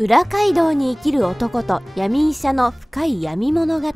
裏街道に生きる男と闇医者の深い闇物語。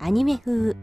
アニメ風。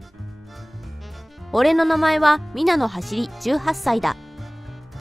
俺の名前は皆野走り18歳だ。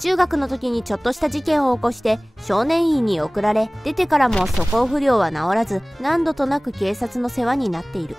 中学の時にちょっとした事件を起こして少年院に送られ出てからも素行不良は治らず何度となく警察の世話になっている。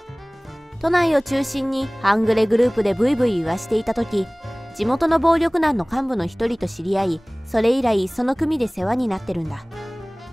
都内を中心に半グレグループでブイブイ言わしていた時地元の暴力団の幹部の一人と知り合いそれ以来その組で世話になってるんだ。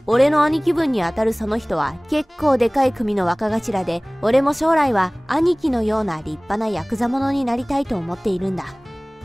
俺の兄貴分にあたるその人は結構でかい組の若頭で俺も将来は兄貴のような立派なヤクザ者になりたいと思っているんだ。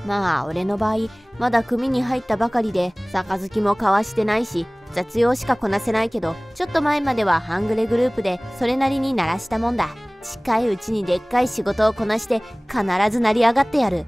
まあ俺の場合まだ組に入ったばかりで杯も交わしてないし雑用しかこなせないけどちょっと前までは半グレグループでそれなりに鳴らしたもんだ。近いうちにでっかい仕事をこなして必ず成り上がってやる。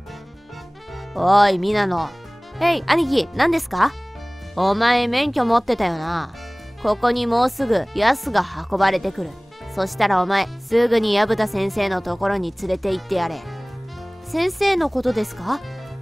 おいみなのへい兄貴何ですか？お前免許持ってたよな。ここにもうすぐヤスが運ばれてくる。そしたらお前すぐに薮田先生のところに連れて行ってやれ。先生のことですか？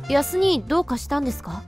ヤスにどうかしたんですか？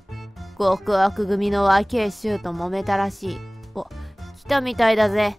極悪組の若え衆と揉めたらしい。お来たみたいだぜ。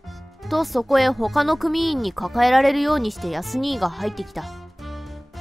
とそこへ他の組員に抱えられるようにしてヤス兄が入ってきた。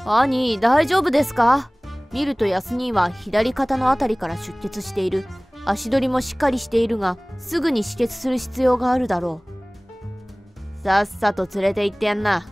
兄大丈夫ですか？見るとヤス兄は左肩の辺りから出血している。足取りもしっかりしているがすぐに止血する必要があるだろう。さっさと連れて行ってやんな。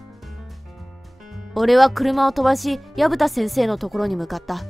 俺は車を飛ばし薮田先生のところに向かった。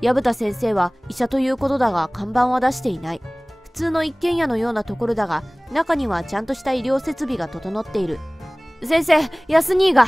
薮田先生は医者ということだが看板は出していない。普通の一軒家のようなところだが中にはちゃんとした医療設備が整っている。先生安兄が。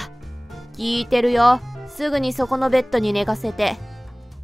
聞いてるよ。すぐにそこのベッドに寝かせて。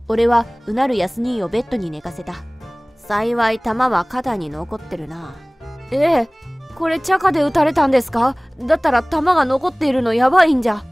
俺はうなる安兄をベッドに寝かせた。幸い弾は肩に残ってるな。ええこれチャカで撃たれたんですか？だったら弾が残っているのやばいんじゃ。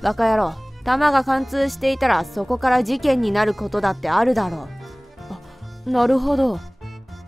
バカ野郎弾が貫通していたらそこから事件になることだってあるだろう。あなるほど。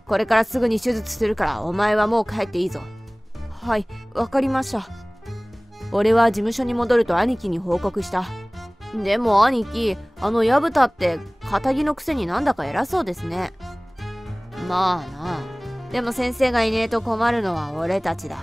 これからすぐに手術するからお前はもう帰っていいぞ。はいわかりました。俺は事務所に戻ると兄貴に報告した。でも兄貴あの薮田って堅気のくせになんだか偉そうですねまあな。でも先生がいねえと困るのは俺たちだ。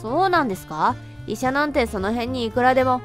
そうなんですか？医者なんてその辺にいくらでも。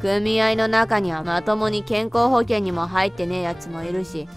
組合の中にはまともに健康保険にも入ってねえやつもいるし。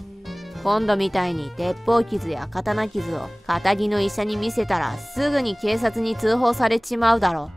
今度みたいに鉄砲傷や刀傷を仇の医者に見せたらすぐに警察に通報されちまうだろ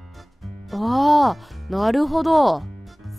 う。ああなるほど。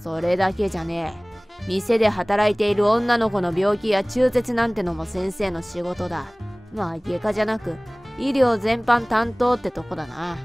それだけじゃねえ。店で働いている女の子の病気や中絶なんてのも先生の仕事だ。まあ外科じゃなく医療全般担当ってとこだな。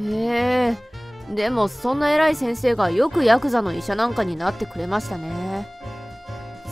へえ。でもそんな偉い先生がよくヤクザの医者なんかになってくれましたね。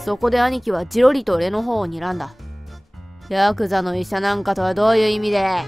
そこで兄貴はジロリと俺の方を睨んだ。ヤクザの医者なんかとはどういう意味で？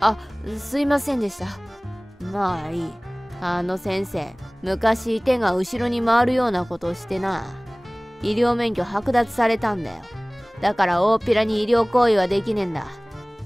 あすいませんでした。まあいい。あの先生昔手が後ろに回るようなことをしてな。医療免許剥奪されたんだよ。だから大っぴらに医療行為はできねえんだ。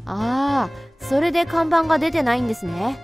ああそれで看板が出てないんですね。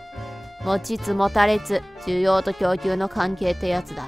持ちつ持たれつ需要と供給の関係ってやつだ。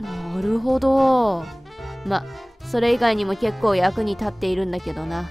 なるほど。まそれ以外にも結構役に立っているんだけどな。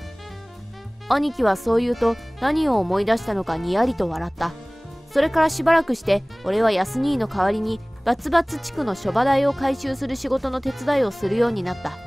兄貴はそう言うと何を思い出したのかにやりと笑った。それからしばらくして俺は安兄の代わりにバツバツ地区の諸場代を回収する仕事の手伝いをするようになった。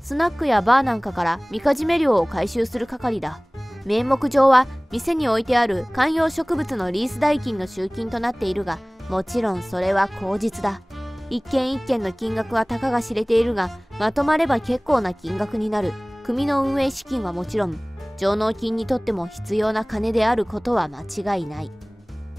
スナックやバーなんかからみかじめ料を回収する係だ。名目上は店に置いてある観葉植物のリース代金の集金となっているがもちろんそれは口実だ。一件一件の金額はたかが知れているがまとまれば結構な金額になる。組の運営資金はもちろん上納金にとっても必要な金であることは間違いない。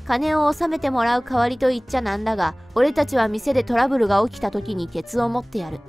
金を納めてもらう代わりと言っちゃなんだが俺たちは店でトラブルが起きた時にケツを持ってやる。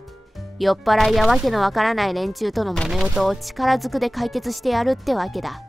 酔っ払いやわけのわからない連中との揉め事を力ずくで解決してやるってわけだ。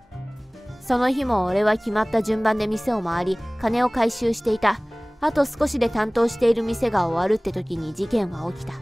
その日も俺は決まった順番で店を回り金を回収していた。あと少しで担当している店が終わるって時に事件は起きた。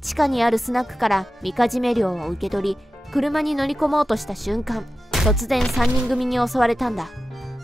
地下にあるスナックからみかじめ料を受け取り車に乗り込もうとした瞬間突然3人組に襲われたんだ。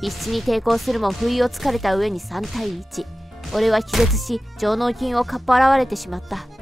必死に抵抗するも不意をつかれた上に3対1俺は気絶し上納金をかっぱらわれてしまった。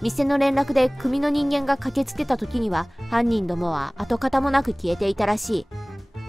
店の連絡で組の人間が駆けつけた時には犯人どもは跡形もなく消えていたらしい。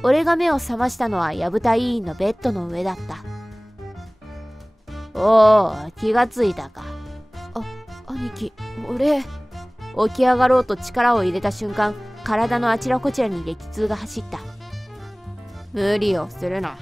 俺が目を覚ましたのは薮田委員のベッドの上だった。おお気がついたか。あ兄貴俺。起き上がろうと力を入れた瞬間体のあちらこちらに激痛が走った。無理をするな。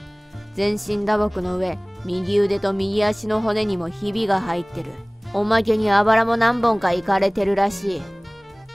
全身打撲の上右腕と右足の骨にもひびが入ってる。おまけにあばらも何本かいかれてるらしい。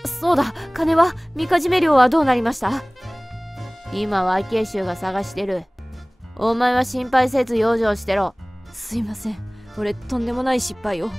そうだ金はみかじめ料はどうなりました？今は慶州が探してる。お前は心配せず養生してろ。すいません。俺とんでもない失敗を。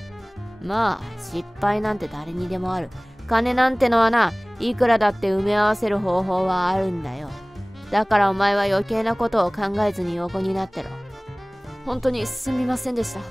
まあ失敗なんて誰にでもある。金なんてのはないくらだって埋め合わせる方法はあるんだよ。だからお前は余計なことを考えずに横になってろ。本当にすみませんでした。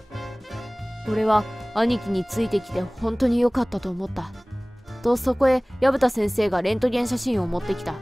俺は兄貴についてきて本当に良かったと思った。とそこへ薮田先生がレントゲン写真を持ってきた。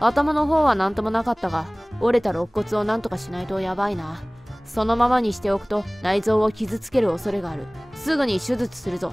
頭の方は何ともなかったが折れた肋骨を何とかしないとやばいな。そのままにしておくと内臓を傷つける恐れがある。すぐに手術するぞ。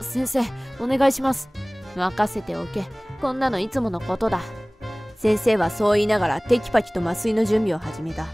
先生お願いします。任せておけ。こんなのいつものことだ。先生はそう言いながらテキパキと麻酔の準備を始めた。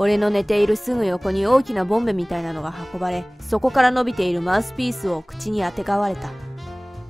俺の寝ているすぐ横に大きなボンベみたいなのが運ばれそこから伸びているマウスピースを口にあてがわれた。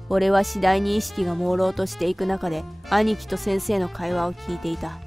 俺は次第に意識が朦朧としていく中で兄貴と先生の会話を聞いていた。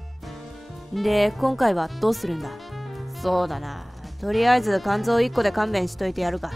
で今回はどうするんだ？そうだな。とりあえず肝臓1個で勘弁しといてやるか。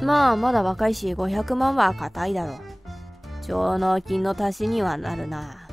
まあまだ若いし500万は硬いだろう。腸脳筋の足しにはなるな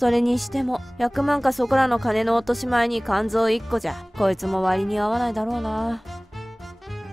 それにしても100万かそこらの金の落とし前に肝臓1個じゃこいつも割に合わないだろうな。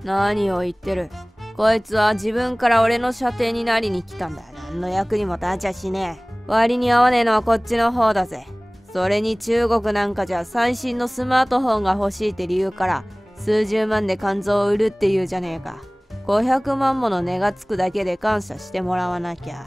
何を言ってる。こいつは自分から俺の射程になりに来たんだ。何の役にも立ちゃしねえ。割に合わねえのはこっちの方だぜ。それに中国なんかじゃ最新のスマートフォンが欲しいって理由から数十万で肝臓を売るっていうじゃねえか。500万もの値がつくだけで感謝してもらわなきゃ。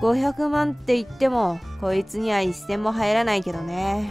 500万って言ってもこいつには一銭も入らないけどね。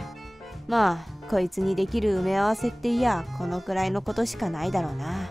まあこいつにできる埋め合わせっていやこのくらいのことしかないだろうな。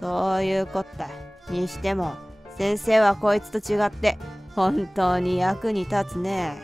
そういうこった。にしても先生はこいつと違って本当に役に立つね。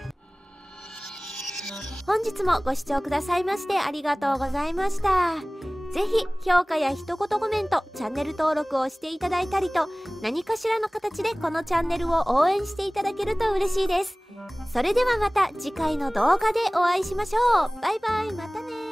本日もご視聴くださいましてありがとうございました。ぜひ評価や一言コメントチャンネル登録をしていただいたりと何かしらの形でこのチャンネルを応援していただけると嬉しいです。それではまた次回の動画でお会いしましょう。バイバイ。またね